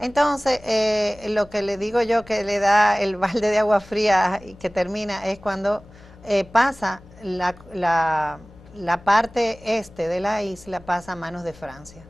Entonces, eh, lo que le digo yo que le da el balde de agua fría y que termina es cuando eh, pasa la, la la parte este de la isla pasa a manos de Francia.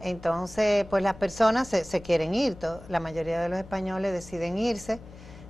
Entonces, pues las personas se, quieren ir, la mayoría de los españoles deciden irse,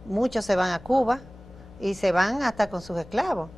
muchos se van a Cuba y se van hasta con sus esclavos.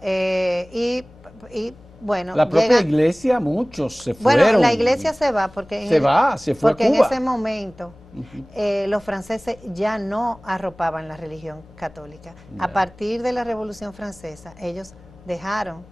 Eh, y, bueno, la propia iglesia, muchos se fueron. Bueno, la iglesia se va porque, se va, se fue porque en ese momento eh, los franceses ya no arropaban la religión católica. A partir de la Revolución Francesa, ellos dejaron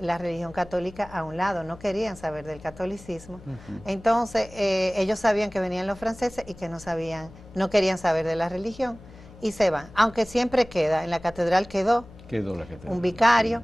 la religión católica a un lado, no querían saber del catolicismo. Entonces, eh, ellos sabían que venían los franceses y que no sabían, no querían saber de la religión y se van. Aunque siempre queda, en la catedral quedó, un vicario.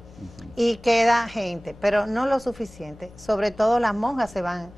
Y queda gente, pero no lo suficiente. Sobre todo las monjas se van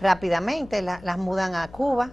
rápidamente, las mudan a Cuba.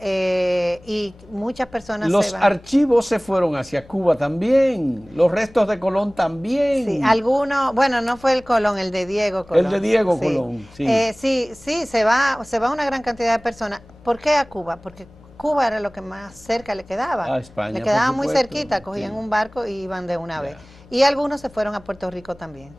Eh, y muchas personas los archivos se fueron hacia Cuba también los restos de Colón también. Sí algunos bueno no fue el Colón el de Diego Colón el de Diego Colón sí. Eh, sí sí se va se va una gran cantidad de personas. ¿por qué a Cuba? porque Cuba era lo que más cerca le quedaba a España le quedaba muy cerquita cogían un barco y iban de una vez y algunos se fueron a Puerto Rico también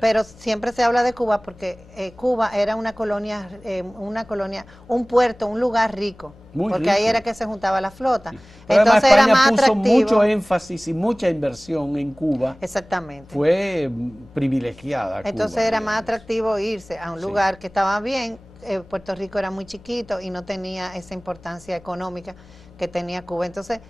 pero siempre se habla de Cuba porque eh, Cuba era una colonia, eh, una colonia, un puerto, un lugar rico, porque ahí era que se juntaba la flota. Entonces era más puso mucho énfasis y mucha inversión en Cuba. Exactamente. Fue privilegiada. Entonces era más atractivo irse a un lugar que estaba bien. Eh, Puerto Rico era muy chiquito y no tenía esa importancia económica que tenía Cuba. Entonces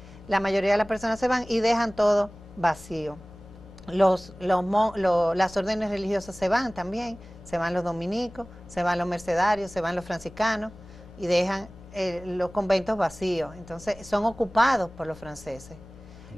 la mayoría de las personas se van y dejan todo vacío los, los, las órdenes religiosas se van también, se van los dominicos, se van los mercedarios, se van los franciscanos y dejan eh, los conventos vacíos. Entonces son ocupados por los franceses.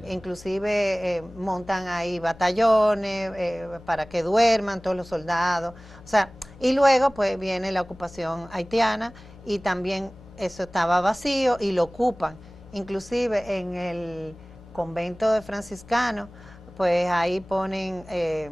Inclusive eh, montan ahí batallones eh, para que duerman todos los soldados. O sea, y luego pues viene la ocupación haitiana y también eso estaba vacío y lo ocupan. Inclusive en el convento de franciscanos pues ahí ponen eh,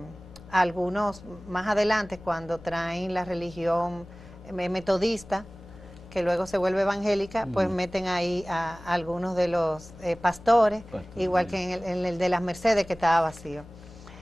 algunos más adelante cuando traen la religión metodista, que luego se vuelve evangélica, pues meten ahí a, algunos de los eh, pastores, igual que en el, de las Mercedes que estaba vacío.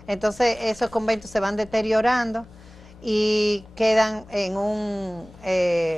Entonces esos conventos se van deteriorando y quedan en un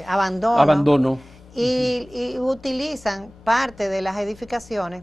abandono. Abandono. y, utilizan parte de las edificaciones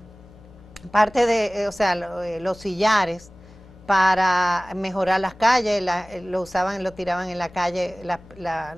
parte de, eh, o sea, eh, los sillares para mejorar las calles, eh, lo usaban, lo tiraban en la calle,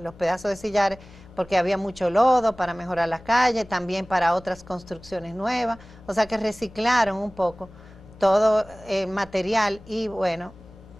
los pedazos de sillares, porque había mucho lodo para mejorar las calles, también para otras construcciones nuevas, o sea que reciclaron un poco todo el material y bueno,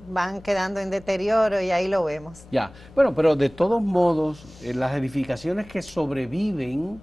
van quedando en deterioro y ahí lo vemos. Ya, bueno, pero de todos modos, las edificaciones que sobreviven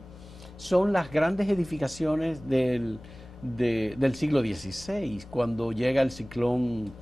son las grandes edificaciones del del siglo XVI, cuando llega el ciclón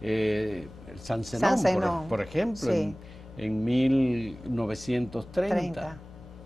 eh, San Zenón, Por, ejemplo, en, 1930.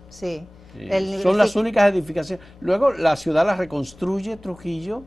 Sí. Eh, son las únicas edificaciones. Luego la ciudad la reconstruye Trujillo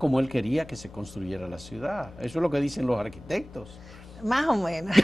como él quería que se construyera la ciudad. Eso es lo que dicen los arquitectos. Más o menos.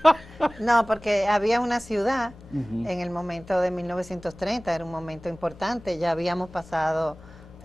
no, porque había una ciudad en el momento de 1930, era un momento importante, ya habíamos pasado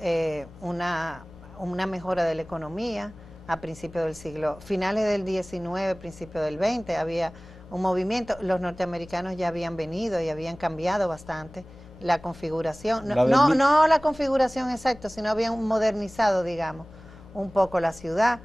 eh, una, una mejora de la economía a principios del siglo, finales del 19, principios del 20, había un movimiento, los norteamericanos ya habían venido y habían cambiado bastante la configuración, no, no, la configuración exacta, sino habían modernizado, digamos, un poco la ciudad,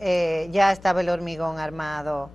eh, ya estaba el hormigón armado,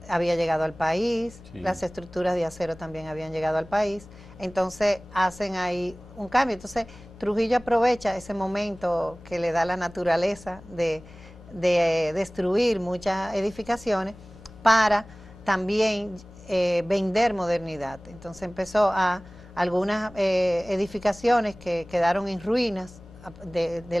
había llegado al país, las estructuras de acero también habían llegado al país, entonces hacen ahí un cambio, entonces Trujillo aprovecha ese momento que le da la naturaleza de, destruir muchas edificaciones para también eh, vender modernidad. Entonces empezó a algunas eh, edificaciones que quedaron en ruinas de,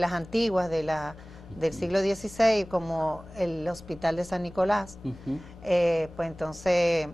las antiguas, de la, del siglo XVI, como el Hospital de San Nicolás. Eh, pues entonces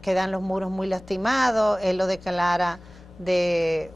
quedan los muros muy lastimados, él lo declara de,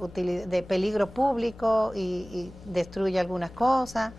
de peligro público y, destruye algunas cosas.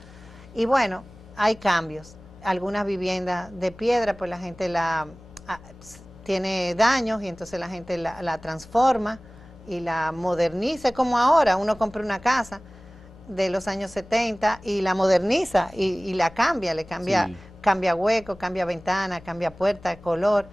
Y bueno, hay cambios. Algunas viviendas de piedra, pues la gente la ah, tiene daños y entonces la gente la, transforma y la moderniza, como ahora uno compra una casa de los años 70 y la moderniza y, la cambia, le cambia, cambia hueco, cambia ventana, cambia puerta, color.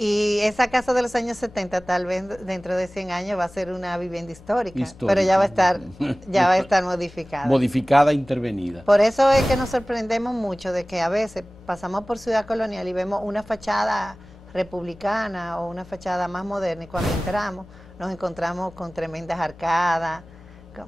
Y esa casa de los años 70 tal vez dentro de 100 años va a ser una vivienda histórica, pero ya va a estar ya va a estar modificada. Modificada, intervenida. Por eso es que nos sorprendemos mucho de que a veces pasamos por Ciudad Colonial y vemos una fachada republicana o una fachada más moderna y cuando entramos nos encontramos con tremendas arcadas,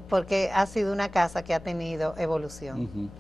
porque ha sido una casa que ha tenido evolución.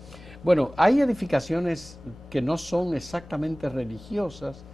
Bueno, hay edificaciones que no son exactamente religiosas,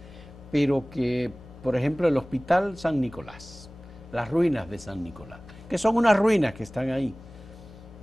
pero que, por ejemplo, el Hospital San Nicolás, las ruinas de San Nicolás, que son unas ruinas que están ahí.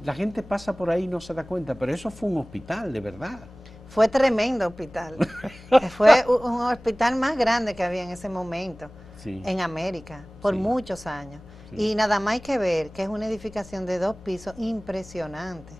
La gente pasa por ahí y no se da cuenta, pero eso fue un hospital, de verdad. Fue tremendo hospital. fue un hospital más grande que había en ese momento en América, por muchos años. Y nada más hay que ver que es una edificación de dos pisos impresionante.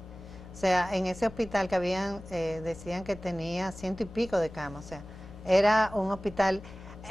O sea, en ese hospital que habían, eh, decían que tenía ciento y pico de camas. O sea, era un hospital.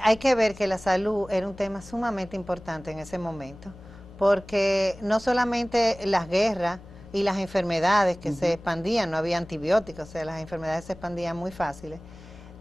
Hay que ver que la salud era un tema sumamente importante en ese momento, porque no solamente las guerras, y las enfermedades que se expandían, no había antibióticos, o sea, las enfermedades se expandían muy fáciles.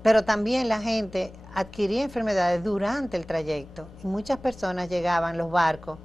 Pero también la gente adquiría enfermedades durante el trayecto y muchas personas llegaban, los barcos,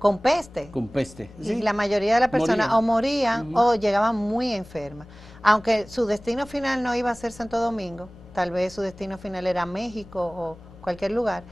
con peste. Con peste. Y la mayoría de las personas o morían o llegaban muy enfermas. Aunque su destino final no iba a ser Santo Domingo, tal vez su destino final era México o cualquier lugar,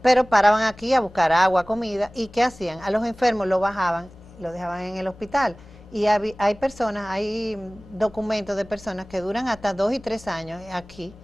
pero paraban aquí a buscar agua, comida y ¿qué hacían? A los enfermos lo bajaban, lo dejaban en el hospital y hay, personas, hay documentos de personas que duran hasta dos y tres años aquí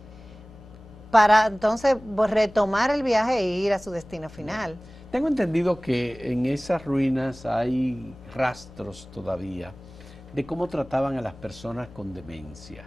para entonces pues, retomar el viaje e ir a su destino final. Tengo entendido que en esas ruinas hay rastros todavía de cómo trataban a las personas con demencia,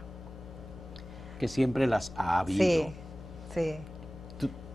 que siempre las ha habido. Sí, sí.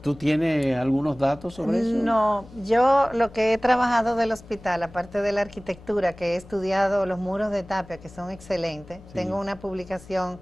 ¿Tú tienes algunos datos sobre eso? No, yo lo que he trabajado del hospital, aparte de la arquitectura, que he estudiado los muros de tapia, que son excelentes, tengo una publicación,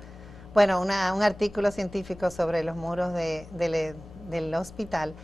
bueno, un artículo científico sobre los muros del hospital.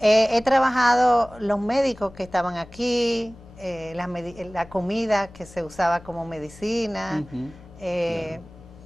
Eh, he trabajado los médicos que estaban aquí, eh, la, comida que se usaba como medicina,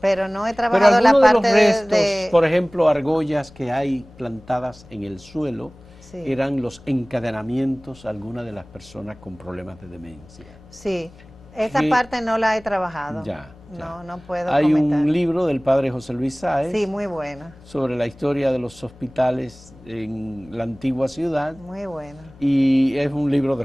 pero no he trabajado la parte de, los restos, por ejemplo, argollas que hay plantadas en el suelo, eran los encadenamientos a algunas de las personas con problemas de demencia. Sí, esa parte no la he trabajado. Ya, No, no puedo Hay un libro del padre José Luis Sáez. Sí, muy bueno. Sobre la historia de los hospitales en la antigua ciudad. Muy bueno. Y es un libro de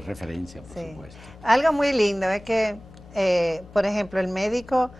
referencia, por supuesto. Algo muy lindo es que, eh, por ejemplo, el médico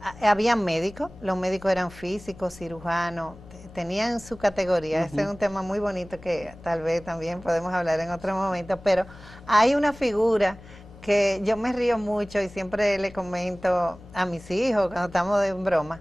había médicos, los médicos eran físicos, cirujanos, tenían su categoría. Ese es un tema muy bonito que tal vez también podemos hablar en otro momento, pero hay una figura que yo me río mucho y siempre le comento a mis hijos cuando estamos en broma,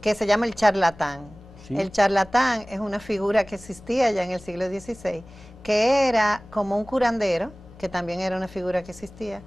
que se llama el charlatán. El charlatán es una figura que existía ya en el siglo XVI, que era como un curandero, que también era una figura que existía,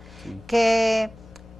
que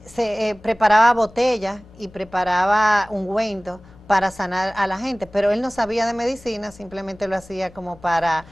se eh, preparaba botellas y preparaba ungüentos para sanar a la gente, pero él no sabía de medicina, simplemente lo hacía como para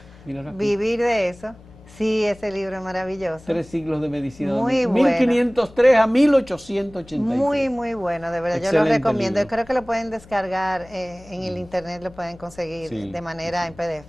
vivir de eso. Sí, ese libro es maravilloso. Tres siglos de medicina. Muy bueno. 1503 a 1883. Muy, muy bueno, de verdad. yo lo recomiendo. Creo que lo pueden descargar eh, en el internet, lo pueden conseguir de manera en PDF.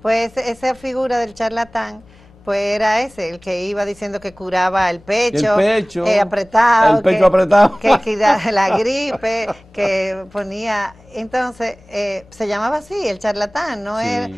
Pues esa figura del charlatán pues era ese, el que iba diciendo que curaba el pecho, el pecho eh, apretado, el pecho que, apretado, que quitaba la gripe, que ponía, entonces eh, se llamaba así, el charlatán, no era,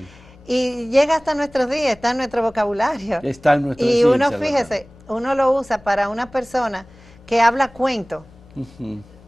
y llega hasta nuestros días, está en nuestro vocabulario. Está en nuestro Y uno, fíjese, uno lo usa para una persona que habla cuento,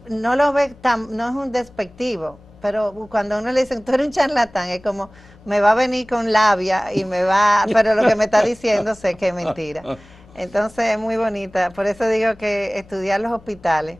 no lo ve tan, no es un despectivo, pero cuando uno le dice, tú eres un charlatán, es como, me va a venir con labia y me va, pero lo que me está diciendo sé que es mentira. Entonces es muy bonita, por eso digo que estudiar los hospitales,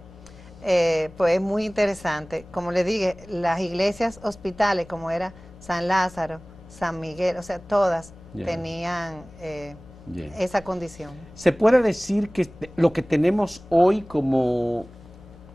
eh, pues es muy interesante. Como le dije, las iglesias hospitales, como era San Lázaro, San Miguel, o sea, todas tenían eh, esa condición. ¿Se puede decir que lo que tenemos hoy como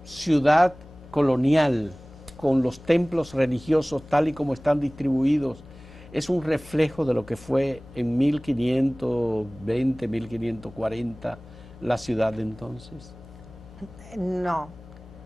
ciudad colonial, con los templos religiosos tal y como están distribuidos, es un reflejo de lo que fue en 1520, 1540 la ciudad de entonces? No.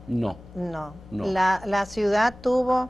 No. No. La, ciudad tuvo,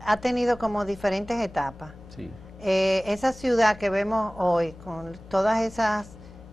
ha tenido como diferentes etapas. Sí. Eh, esa ciudad que vemos hoy, con todas esas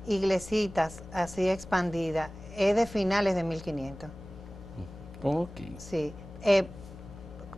iglesitas así expandidas, es de finales de 1500. Ok. Sí. Eh,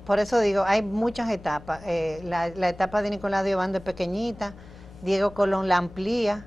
por eso digo, hay muchas etapas. Eh, la, etapa de Nicolás de Obando es pequeñita, Diego Colón la amplía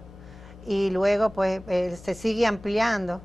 y luego pues eh, se sigue ampliando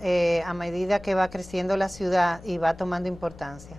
eh, a medida que va creciendo la ciudad y va tomando importancia.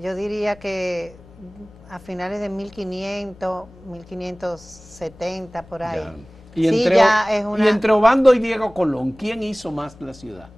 yo diría que a finales de 1500, 1570 por ahí. Y, entre, y entre Obando y Diego Colón, ¿quién hizo más la ciudad?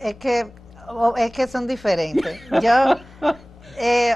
Es que es que son diferentes. Yo, eh,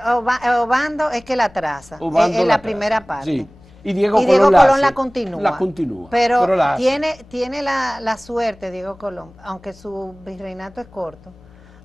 Obando es que la traza, es, la, primera parte. Y Diego, Colón, la, continúa. La continúa. Pero, tiene, tiene la, la, suerte, Diego Colón, aunque su virreinato es corto,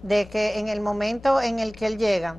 de que en el momento en el que él llega,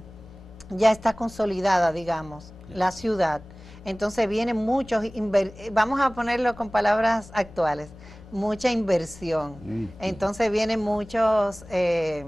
ya está consolidada, digamos, la ciudad. Entonces vienen muchos, vamos a ponerlo con palabras actuales, mucha inversión. Entonces vienen muchos... Eh,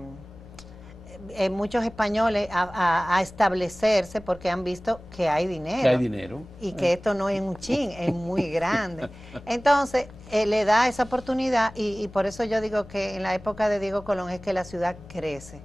eh, muchos españoles a, establecerse porque han visto que hay dinero. hay dinero. Y que esto no es un chin, es muy grande. Entonces, eh, le da esa oportunidad y, por eso yo digo que en la época de Diego Colón es que la ciudad crece.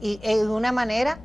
Y de una manera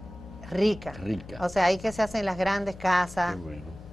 rica. Rica. O sea, ahí que se hacen las grandes casas.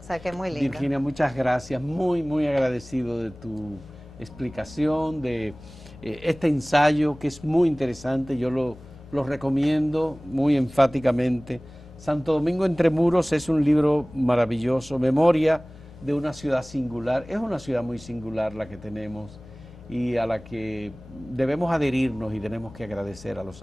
O sea, que es muy lindo. Virginia, muchas gracias. Muy, muy agradecido de tu explicación, de eh, este ensayo que es muy interesante. Yo lo los recomiendo muy enfáticamente. Santo Domingo entre muros es un libro maravilloso, memoria de una ciudad singular. Es una ciudad muy singular la que tenemos y a la que debemos adherirnos y tenemos que agradecer a los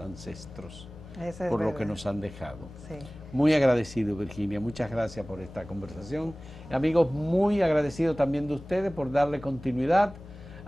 ancestros por lo que nos han dejado. Muy agradecido, Virginia. Muchas gracias por esta conversación. Amigos, muy agradecido también de ustedes por darle continuidad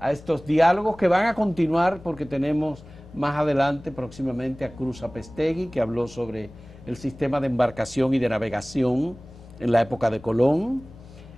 a estos diálogos que van a continuar porque tenemos más adelante, próximamente, a Cruz Apestegui, que habló sobre el sistema de embarcación y de navegación en la época de Colón,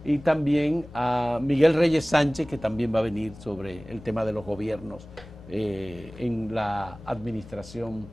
y también a Miguel Reyes Sánchez, que también va a venir sobre el tema de los gobiernos eh, en la administración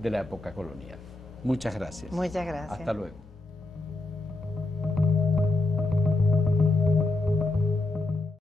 de la época colonial. Muchas gracias. Muchas gracias. Hasta luego.